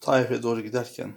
Taif'e doğru giderken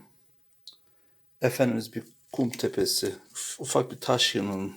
Efendimiz bir kum tepesi, ufak bir taş yığının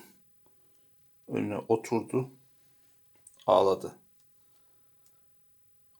önüne oturdu, ağladı.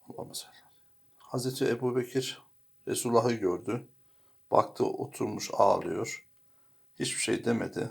Allah'ım salli. Hazreti Ebu Bekir Resulullah'ı gördü. Baktı oturmuş ağlıyor. Hiçbir şey demedi.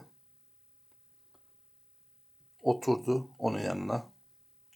Oturdu onun yanına.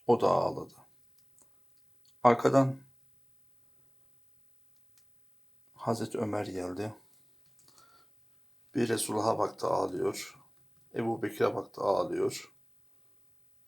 O da ağladı. Arkadan Hazreti Ömer geldi. Bir Resulullah'a baktı ağlıyor. Ebu Bekir'e baktı ağlıyor.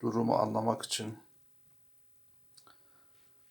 Durumu anlamak için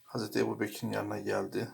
Hazreti Ebu Bekir'in yanına geldi.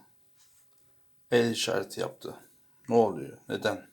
El işareti yaptı. Ne oluyor? Neden?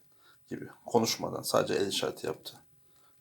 Gibi. Konuşmadan sadece el işareti yaptı.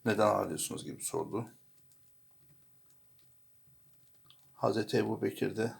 Neden ağlıyorsunuz gibi sordu. Hazreti Ebu Bekir de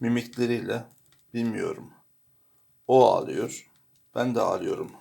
mimikleriyle bilmiyorum. O ağlıyor. Ben de ağlıyorum.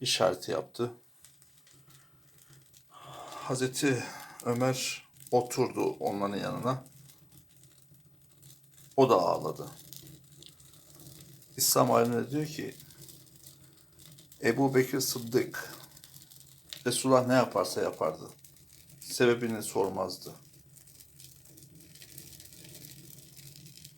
İşareti yaptı. Hazreti Ömer oturdu onların yanına. O da ağladı. İslam alimleri diyor ki Ebu Bekir Sıddık Resulullah ne yaparsa yapardı. Sebebini sormazdı.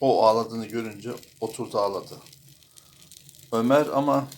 O ağladığını görünce oturdu ağladı. Ömer ama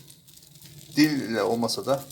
dil ile olmasa da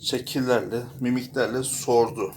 şekillerle, mimiklerle sordu.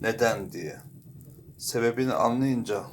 Neden diye. Sebebini anlayınca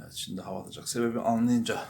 Evet şimdi hava alacak. Sebebi anlayınca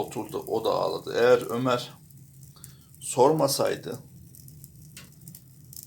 oturdu. O da ağladı. Eğer Ömer sormasaydı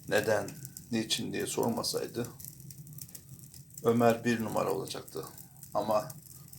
neden, niçin diye sormasaydı Ömer bir numara olacaktı. Ama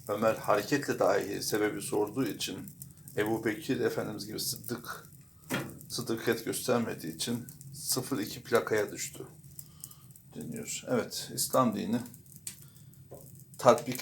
Ömer hareketle dahi sebebi sorduğu için Ebu Bekir Efendimiz gibi sıddık sıddıkiyet göstermediği için 0-2 plakaya düştü deniyor. Evet, İslam dini tatbik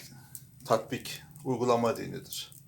tatbik uygulama dinidir.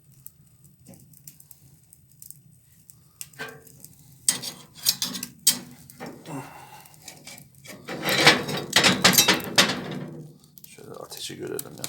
Ateşi görelim ya.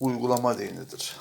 Uygulama dinidir.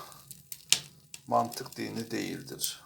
Mantık dini değildir.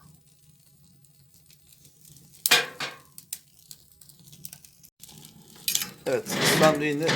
Evet, İslam dini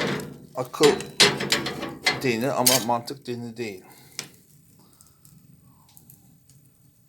akıl dini ama mantık dini değil.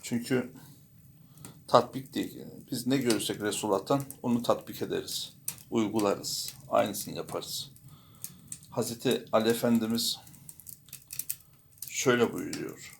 Çünkü tatbik değil. Biz ne görürsek Resulullah'tan onu tatbik ederiz. Uygularız. Aynısını yaparız. Hazreti Ali Efendimiz şöyle buyuruyor.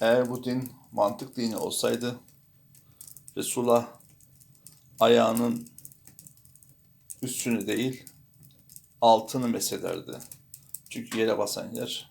Eğer bu din mantık dini olsaydı Resulullah ayağının üstünü değil altını mesederdi. Çünkü yere basan yer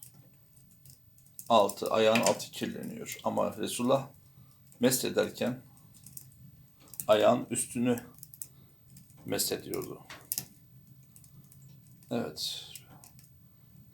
altı, ayağın altı kirleniyor. Ama Resulullah mesederken ayağın üstünü mesediyordu. Evet.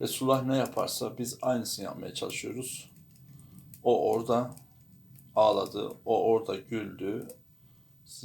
Resulullah ne yaparsa biz aynısını yapmaya çalışıyoruz. O orada ağladı, o orada güldü.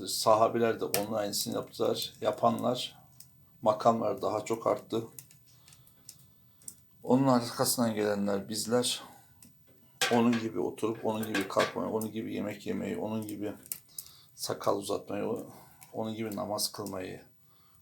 Sahabeler de onun aynısını yaptılar. Yapanlar, makamlar daha çok arttı. Onun arkasından gelenler bizler onun gibi oturup, onun gibi kalkmayı, onun gibi yemek yemeyi, onun gibi sakal uzatmayı, onun gibi namaz kılmayı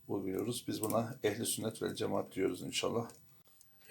uyguluyoruz. Biz buna ehli sünnet ve cemaat diyoruz inşallah.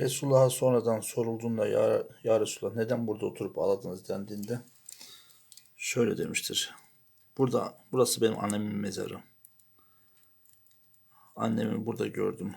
Resulullah'a sonradan sorulduğunda ya, ya Resulullah neden burada oturup ağladınız dendiğinde şöyle demiştir. Burada, burası benim annemin mezarı. Annemi burada gördüm.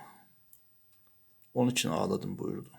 Onun için ağladım buyurdu.